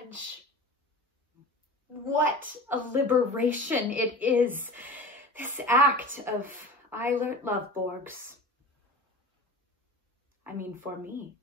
courage. What a liberation it is, this act of Eilert Lovborg's. I mean, for me.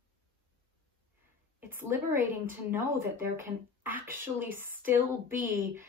It's liberating to know that there can actually still be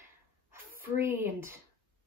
free and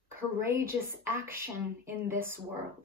courageous action in this world.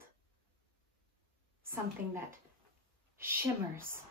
Something that shimmers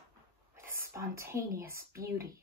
with spontaneous beauty.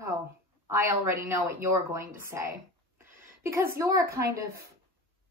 Oh, I already know what you're going to say. Because you're a kind of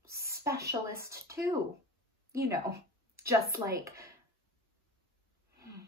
specialist too. You know, just like... Hmm,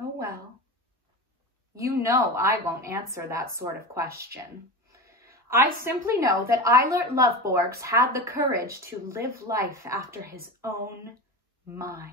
oh well. You know I won't answer that sort of question. I simply know that Eilert Lovborgs had the courage to live life after his own mind.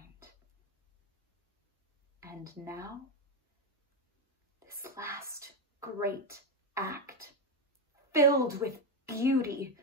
And now, this last great act, filled with beauty,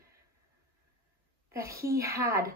that he had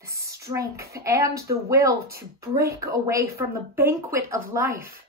the strength and the will to break away from the banquet of life.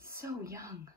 So young.